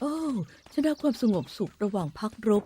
โอ้ฉันได้ความสงบสุขระหว่างพักรบ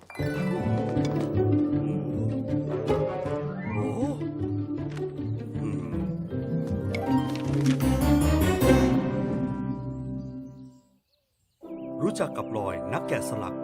รู้จักกับลอยนักแกะสลัก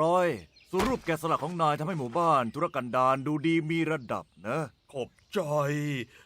รอย สุรูปแกะสลักของนายทำให้หมู่บ้านธุรกันดารดูดีมีระดับนะ ขอบใจ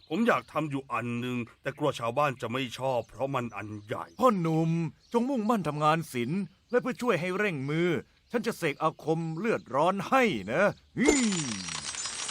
ผมอยากทำอยู่อันหนึ่งแต่กลัวชาวบ้านจะไม่ชอบ เพราะมันอันใหญ่ พ่อหนุ่มจงมุ่งมั่นทำงานศิลป์และเพื่อช่วยให้เร่งมือ ฉันจะเสกอาคมเลือดร้อนให้นะอืม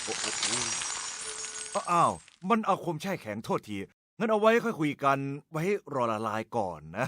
โอ้โอ้โอ้อ้าว มันอาคมแช่แข็งโทษที งั้นเอาไว้ค่อยคุยกันไว้รอละลายก่อนนะ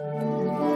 อ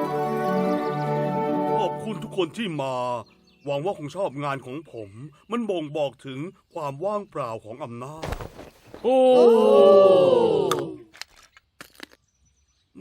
คุณทุกคนที่มา หวังว่าคงชอบงานของผม มันบ่งบอกถึงความว่างเปล่าของอำนาจ โอ้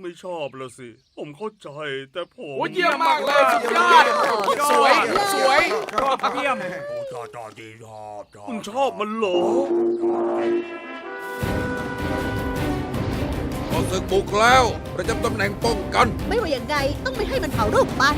ไม่ชอบละสิ ผมเข้าใจแต่ผมโหเยี่ยมมากเลยสุดยอดสวยสวยยอดเยี่ยมคุณชอบมันเหรอพอศึกบุกแล้ว ประจำตำแหน่งป้องกัน ไม่ว่าอย่างไงต้องไม่ให้มันเผารูปปั้น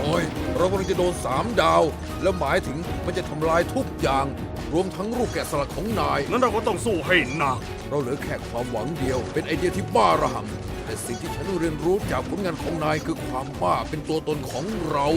โอ้ยเรากำลังจะโดนสามดาว แล้วหมายถึงมันจะทำลายทุกอย่าง รวมทั้งรูปแกะสลักของนายงั้นเราก็ต้องสู้ให้หนัก เราเหลือแค่ความหวังเดียว เป็นไอเดียที่บ้าระห่ำแต่สิ่งที่ฉันเรียนรู้จากผลงานของนายคือความบ้าเป็นตัวตนของเรา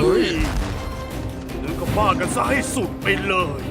เฮ้ยงั้น ก็บ้ากันซะให้สุดไปเลย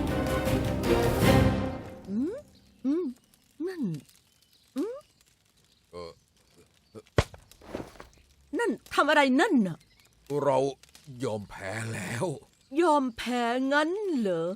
อืมนั่นอืมเออนั่นทำอะไรนั่นน่ะ เรายอมแพ้แล้ว ยอมแพ้งั้นเหรอ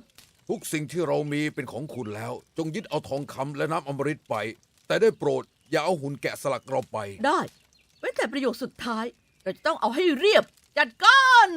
ทุกสิ่งที่เรามีเป็นของคุณแล้ว จงยึดเอาทองคำและน้ำอมฤตไป แต่ได้โปรดอย่าเอาหุ่นแกะสลักเราไป ได้ไว้แต่ประโยคสุดท้าย เราจะต้องเอาให้เรียบ จัดการ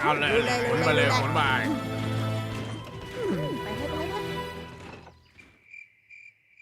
เอาเลยหมุนมาเลยหมุนมาไปให้ไปไป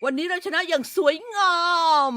วันนี้เราชนะอย่างสวยงาม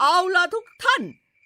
เอาล่ะทุกท่าน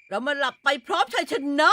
เรามาหลับไปพร้อมชัยชนะ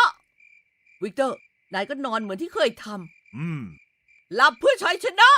วิกเตอร์นายก็นอนเหมือนที่เคยทอืมำหลับเพื่อชัยชนะ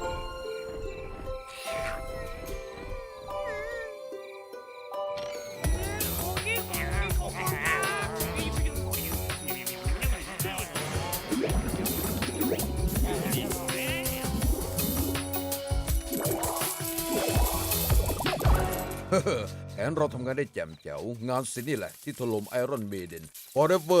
แผนเราทำงานได้แจ่มแจ๋ว งานศิลป์นี่แหละที่ถล่มไอรอนเมเดน Forever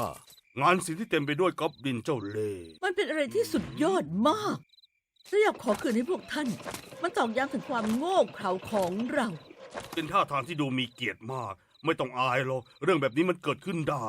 125 งานศิลป์ที่เต็มไปด้วยก๊อบบินเจ้าเล่ห์มันเป็นอะไรที่สุดยอดมากฉันอยากขอคืนให้พวกท่าน มันตอกย้ำถึงความโง่เขลาของเรา เป็นท่าทางที่ดูมีเกียรติมาก ไม่ต้องอายหรอกเรื่องแบบนี้มันเกิดขึ้นได้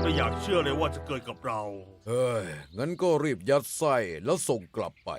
ไม่อยากเชื่อเลยว่าจะเกิดกับเราเฮ้ยงั้นก็รีบยัดไส้แล้วส่งกลับไป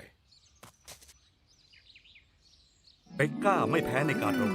เบกก้าไม่แพ้ในการรบ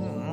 อืม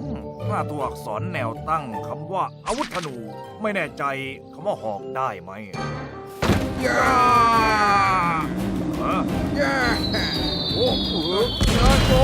หน้าตัวอักษรแนวตั้งคำว่าอาวุธธนู ไม่แน่ใจคำว่าหอกได้ไหมย่าฮะย่าโอ้โหโอ้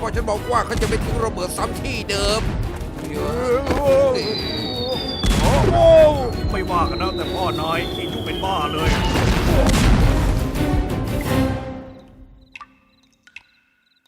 ก็ฉันบอกว่าเขาจะไปทิ้งระเบิดซ้ำที่เดิมโหไม่ว่ากันนะแต่พ่อนายขี้ยุเป็นบ้าเลย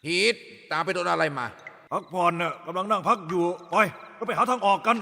ฮีทตามไปโดนอะไรมา พักผ่อนน่ะกำลังนั่งพักอยู่ไปก็ไปหาทางออกกัน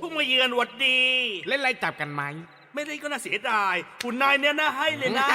ผู้มาเยือนหวัดดี เล่นไรจับกันไหม ไม่ได้ก็น่าเสียดายคุณนายเนี่ยน่าให้เลยนะ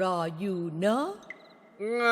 รออยู่เนอะไง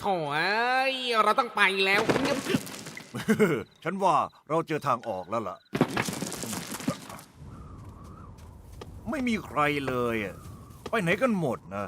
โถเอ้ยเราต้องไปแล้ว ฉันว่าเราเจอทางออกแล้วล่ะ ไม่มีใครเลยอะไปไหนกันหมดนะ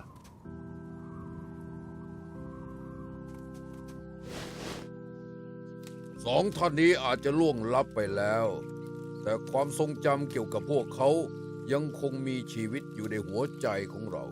สองท่านนี้อาจจะล่วงลับไปแล้ว แต่ความทรงจำเกี่ยวกับพวกเขายังคงมีชีวิตอยู่ในหัวใจของเรา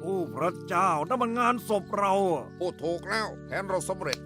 โอ้ พระเจ้านั่นมันงานศพเราอะ โอ้ถูกแล้วแผนเราสำเร็จ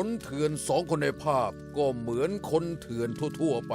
คนเถื่อนสองคนในภาพก็เหมือนคนเถื่อนทั่ว ๆ ไป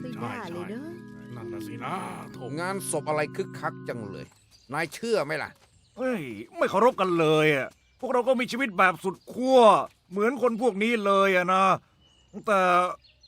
ไม่น่าเลยเนอะนั่นน่ะสินะโถงานศพอะไรคึกคักจังเลย นายเชื่อไหมล่ะ เฮ้ย ไม่เคารพกันเลยอะพวกเราก็มีชีวิตแบบสุดขั้ว เหมือนคนพวกนี้เลยอะนะ แต่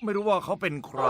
ไม่รู้ว่าเขาเป็นใคร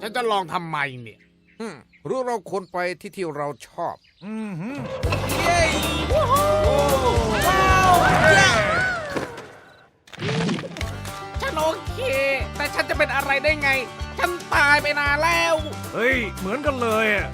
ฉันจะลองทำไมเนี่ยอืมหรือเราควรไปที่ที่เราชอบอือหือ ฉันโอเค แต่ฉันจะเป็นอะไรได้ไง ฉันตายไปนานแล้ว เฮ้ย เหมือนกันเลยอะ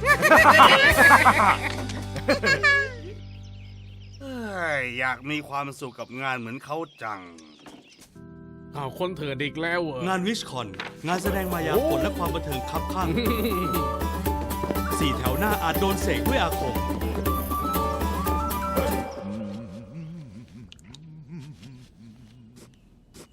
เอ้ยอยากมีความสุขกับงานเหมือนเขาจัง อ้าวคนเถื่อนอีกแล้วเหรองานวิชคอน งานแสดงมายากลและความบันเทิงคับข้าง สี่แถวหน้าอาจโดนเสกด้วยอาคม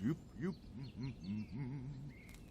ยุบยุบ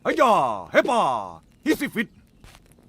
อ้ยาเฮปาฮิสิฟิต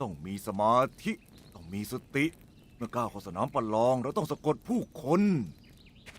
ต้องมีสมาธิ ต้องมีสติ เมื่อก้าวเข้าสนามประลอง เราต้องสะกดผู้คน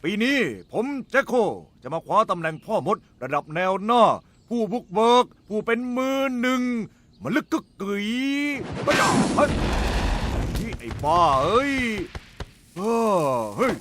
ปีนี้ผมแจ็คโค จะมาคว้าตำแหน่งพ่อมด ระดับแนวหน้า ผู้บุกเบิก ผู้เป็นมือหนึ่ง มันลึกกึกกึ๋ยอ้ยาเฮ้ย บ้าเอ้ยเออเฮ้ย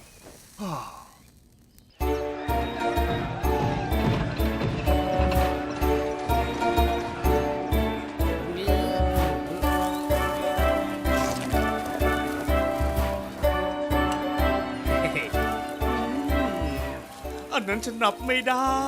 อันนั้นฉันนับไม่ได้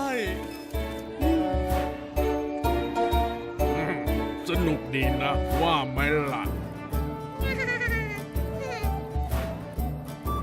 สนุกดีนะว่าไหมล่ะ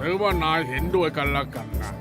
หรือว่านายเห็นด้วยกันละกันนะ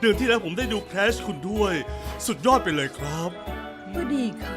เดือนที่แล้วผมได้ดูแคชคุณด้วย สุดยอดไปเลยครับก็ดีค่ะ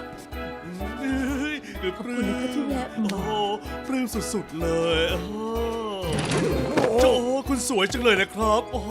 เฮ้ยปลื้ขอบคุณนะคะที่แวะมา โอ้ปลื้มสุดๆเลยโอ้โจคุณสวยจังเลยนะครับโอ้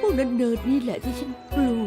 พวกนั้นเนิร์ดนี่แหละที่ฉันกลัว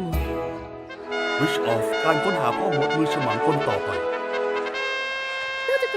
วิชออฟการค้นหาพ่อมดมือฉมังคนต่อไปเราจะก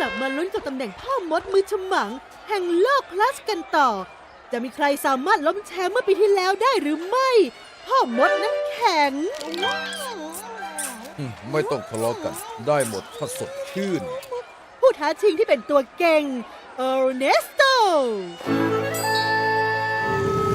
ลับมาลุ้นกับตำแหน่งพ่อมดมือฉมัง แห่งโลกพลัสกันต่อ จะมีใครสามารถล้มแชมป์เมื่อปีที่แล้วได้หรือไม่ พ่อมดน้ำแข็ง อืมไม่ต้องทะเลาะกัน ได้หมดถ้าสดชื่น ผู้ท้าชิงที่เป็นตัวเก่งเออร์เนสโต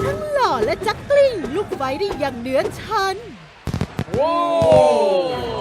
ทั้งหล่อและจักกลิ้งลูกไฟได้อย่างเหนือชั้นว้าว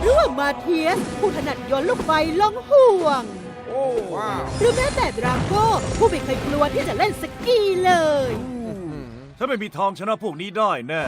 หรือว่ามาเทียสผู้ถนัดโยนลูกไฟลงห่วง โอ้ว้าวหรือแม้แต่ดราโก้ผู้ไม่เคยกลัวที่จะเล่นสกีเลย ฉันไม่มีทางชนะพวกนี้ได้แน่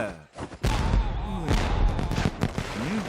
หืม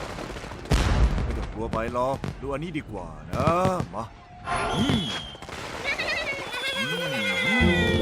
ไม่ต้องกลัวไปหรอกดูอันนี้ดีกว่านะ มาอืมอืม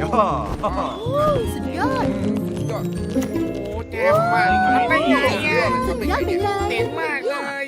ย่าโอ้สุด อะสุดยอดไปเลยเจ๋งมากเลย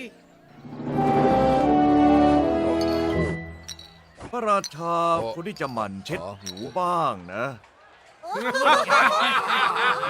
พระราชาโอ้คนที่จะหมั่นเช็ดอ๋อหูบ้างนะ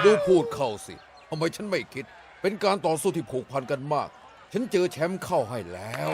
ดูพูดเข้าสิทำไมฉันไม่คิด เป็นการต่อสู้ที่ผูกพันกันมาก ฉันเจอแชมป์เข้าให้แล้ว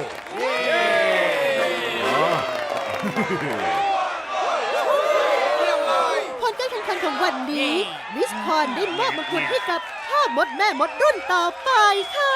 ผลกา รแข่งขันของวันนี้ มิสคอนได้มอบมงกุฎให้กับพ่อมดแม่มดรุ่นต่อไปค่ะ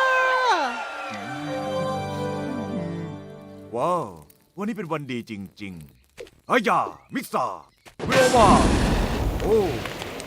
ว้าว วันนี้เป็นวันดีจริงๆอายา มิกซาเวลวาโอ้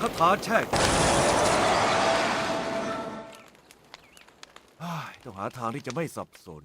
คาถาแช่แข็งอ้ายต้องหาทางที่จะไม่สับสน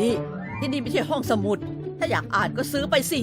นี่ ที่นี่ไม่ใช่ห้องสมุด ถ้าอยากอ่านก็ซื้อไปสิ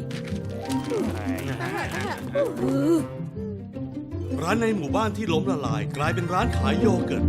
ร้านในหมู่บ้านที่ล้มละลาย กลายเป็นร้านขายโยเกิร์ต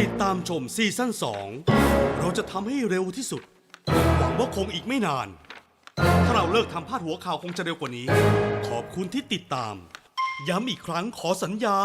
ติดตามชมซีซั่น2 เราจะทำให้เร็วที่สุด หวังว่าคงอีกไม่นาน ถ้าเราเลิกทำพาดหัวข่าวคงจะเร็วกว่านี้ ขอบคุณที่ติดตาม ย้ำอีกครั้งขอสัญญา